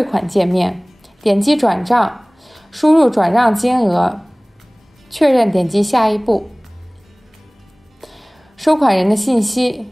汇款界面，点击转账，输入转账金额，确认，点击下一步。收款人的信息，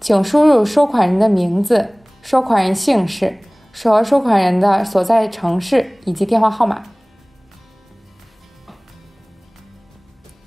请输入收款人的名字、收款人姓氏和收款人的所在城市以及电话号码。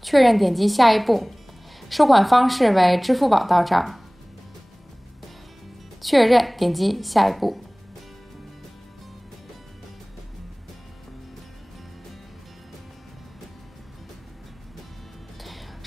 确认，点击下一步。收款方式为支付宝到账。确认，点击下一步。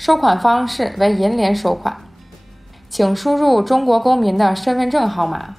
收款方式为银联收款，请输入中国公民的身份证号码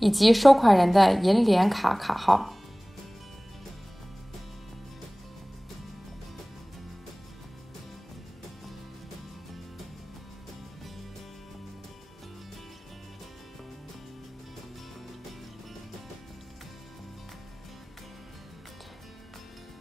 以及收款人的银联卡卡号。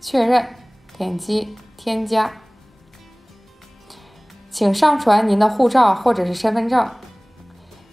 确认，点击添加。请上传您的护照或者是身份证。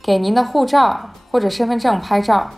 给您的护照或者身份证拍照，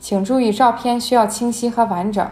请注意照片需要清晰和完整。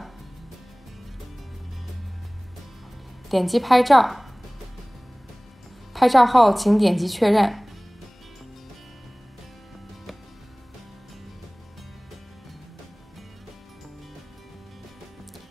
点击拍照。拍照后，请点击确认。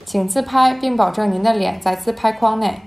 请自拍，并保证您的脸在自拍框内。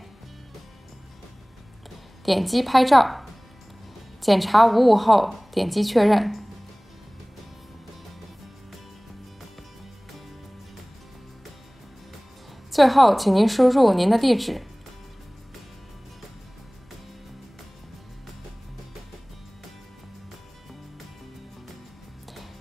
点击拍照，检查无误后，点击确认。最后，请您输入您的地址、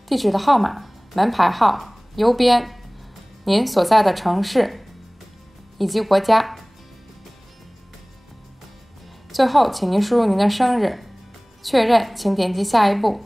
地址的号码、门牌号、邮编。您所在的城市以及国家。最后，请您输入您的生日，确认，请点击下一步。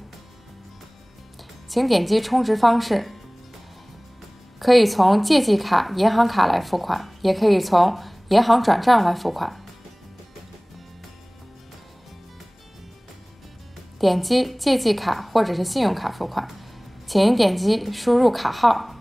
请点击充值方式，可以从借记卡、银行卡来付款，也可以从银行转账来付款。点击借记卡或者是信用卡付款，请您点击输入卡号。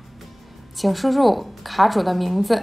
请输入卡主的名字、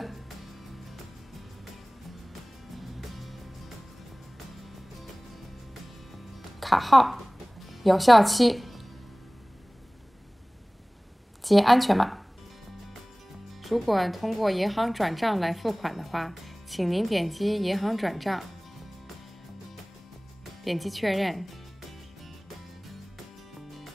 卡号、有效期及安全码。如果通过银行转账来付款的话，请您点击银行转账，点击确认，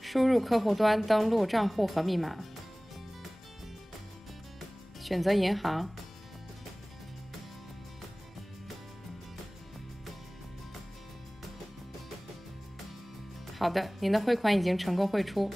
输入客户端登录账户和密码。选择银行。好的，您的汇款已经成功汇出，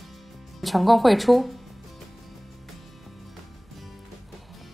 成功汇出。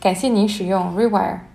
感谢您使用 Rewire。